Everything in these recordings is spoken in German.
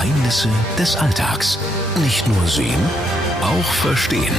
Geheimnisse des Alltags. Nicht nur sehen, auch verstehen.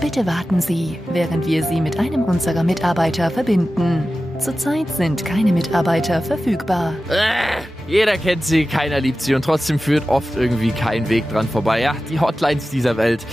Bitte warten Sie, während wir Sie mit einem unserer Mitarbeiter verbinden. Zurzeit sind keine Mitarbeiter verfügbar. Äh, jeder kennt sie, keiner liebt sie und trotzdem führt oft irgendwie kein Weg dran vorbei. Ja, die Hotlines dieser Welt.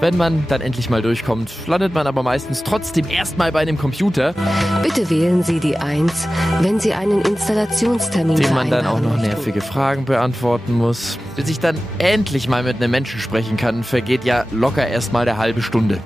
Wenn man dann endlich mal durchkommt, landet man aber meistens trotzdem erstmal bei einem Computer. Bitte wählen Sie die 1, wenn Sie einen Installationstermin Dem man dann auch noch nervige Fragen beantworten muss. Bis ich dann endlich mal mit einem Menschen sprechen kann, vergeht ja locker erstmal der halbe Stunde.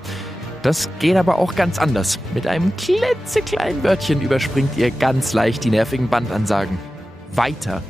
Das geht aber auch ganz anders. Mit einem klitzekleinen Wörtchen überspringt ihr ganz leicht die nervigen Bandansagen. Weiter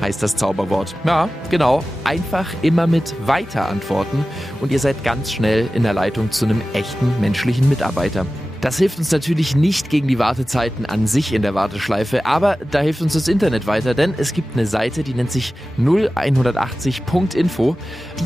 heißt das Zauberwort. Ja, genau. Einfach immer mit weiter antworten und ihr seid ganz schnell in der Leitung zu einem echten menschlichen Mitarbeiter. Das hilft uns natürlich nicht gegen die Wartezeiten an sich in der Warteschleife, aber da hilft uns das Internet weiter, denn es gibt eine Seite, die nennt sich 0180.info.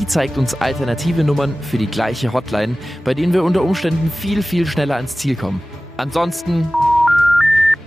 Die zeigt uns alternative Nummern für die gleiche Hotline, bei denen wir unter Umständen viel, viel schneller ans Ziel kommen. Ansonsten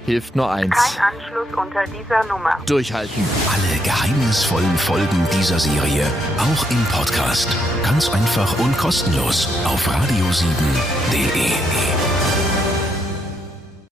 hilft nur eins. Kein Anschluss unter dieser Nummer. Durchhalten. Alle geheimnisvollen Folgen dieser Serie auch im Podcast. Ganz einfach und kostenlos auf radio7.de.